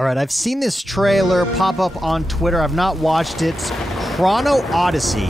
All right, I've seen this trailer pop up on Twitter. I've not watched it. Chrono Odyssey.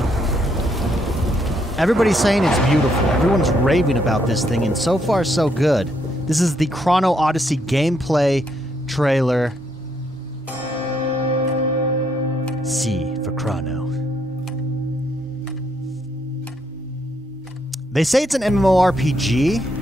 Everybody's saying it's beautiful. Everyone's raving about this thing, and so far, so good. This is the Chrono Odyssey gameplay trailer. C for Chrono. They say it's an MMORPG.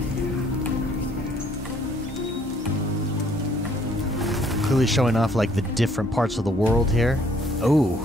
Clearly showing off like the different parts of the world here. Oh,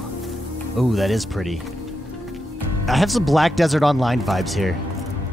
oh, that is pretty. I have some Black Desert Online vibes here.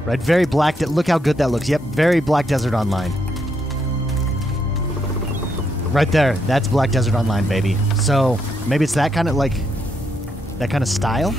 Right, very Black. De- look how good that looks. Yep, very Black Desert Online. Right there, that's Black Desert Online, baby. So maybe it's that kind of like that kind of style.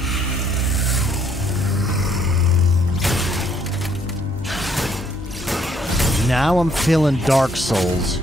Now I'm feeling Dark Souls.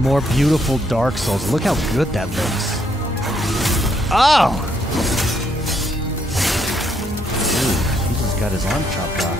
More beautiful Dark Souls. Look how good that looks. Oh! Ooh, he just got his arm chopped off.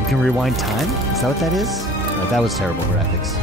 You can rewind time? Is that what that is? Oh, that was terrible graphics.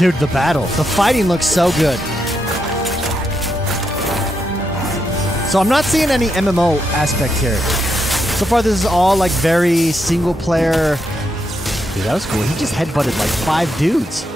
Dude, the battle. The fighting looks so good. So I'm not seeing any MMO aspect here. So far, this is all like very single player. Dude, that was cool. He just headbutted like five dudes. Here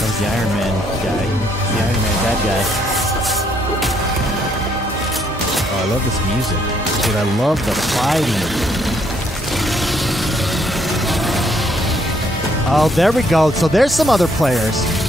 comes the Iron Man guy. The Iron Man bad guy. Oh, I love this music. Dude, I love the fighting. Oh, there we go. So there's some other players.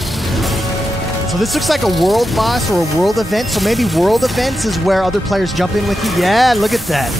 So this looks like a world boss or a world event. So maybe world events is where other players jump in with you. Yeah, look at that.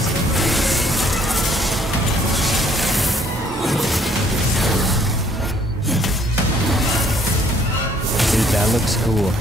Dude, that looks cool.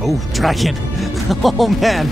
Oh, dragon. oh, man.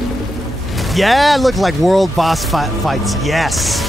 Yeah, look like world boss fi- fights. Yes.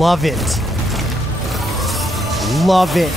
Love it. Love it.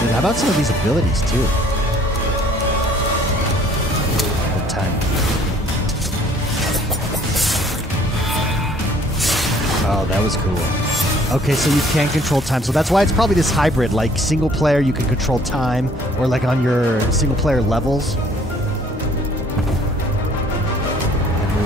Dude, how about some of these abilities too? Time? Oh, that was cool. Okay, so you can control time. So that's why it's probably this hybrid, like single player you can control time, or like on your single player levels.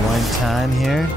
Rewind time here.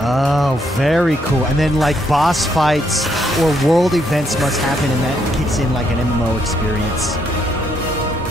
Oh, very cool. And then like boss fights or world events must happen, and that kicks in like an MMO experience,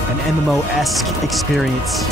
an MMO esque experience.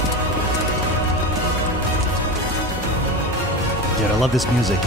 Dude, I love this music.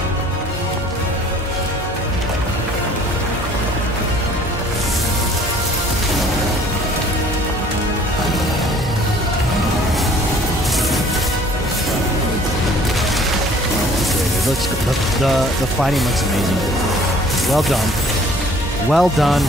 The, the fighting looks amazing. Well done. Well done.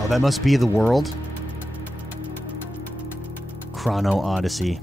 Oh, that must be the world. Chrono Odyssey.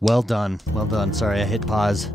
Well done. Well done. Sorry, I hit pause.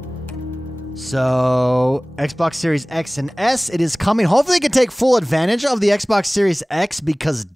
So, Xbox Series X and S, it is coming. Hopefully, you can take full advantage of the Xbox Series X because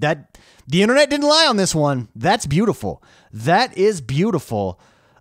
that the internet didn't lie on this one. That's beautiful. That is beautiful.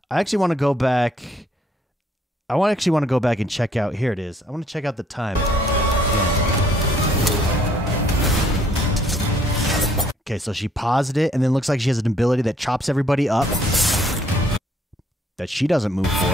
I actually want to go back. I want actually want to go back and check out. Here it is. I want to check out the time. again. Okay, so she paused it, and then looks like she has an ability that chops everybody up that she doesn't move for.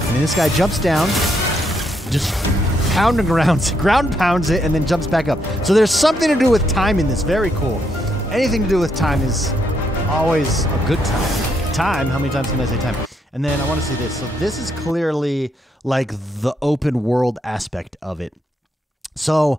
And then this guy jumps down, just pounding ground, ground pounds it, and then jumps back up. So there's something to do with time in this. Very cool. Anything to do with time is always a good time. Time? How many times can I say time? And then I want to say this. So this is clearly like the open world aspect of it. So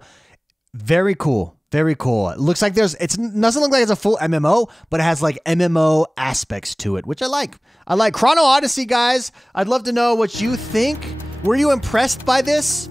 very cool. Very cool. It looks like there's it's it doesn't look like it's a full MMO, but it has like MMO aspects to it, which I like. I like Chrono Odyssey, guys. I'd love to know what you think. Were you impressed by this?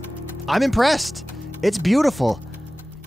I'm impressed. It's beautiful.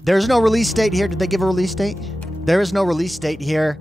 There's no release date here. Did they give a release date? There is no release date here.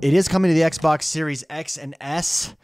It is coming to the Xbox Series X and S.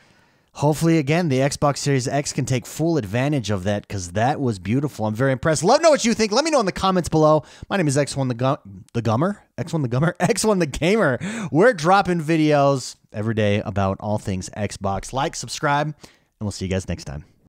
Hopefully, again, the Xbox Series X can take full advantage of that because that was beautiful. I'm very impressed. Let me know what you think. Let me know in the comments below. My name is X1 the, Gu- the Gummer. X1 the Gummer? X1 the Gamer. We're dropping videos every day about all things Xbox. Like, subscribe, and we'll see you guys next time.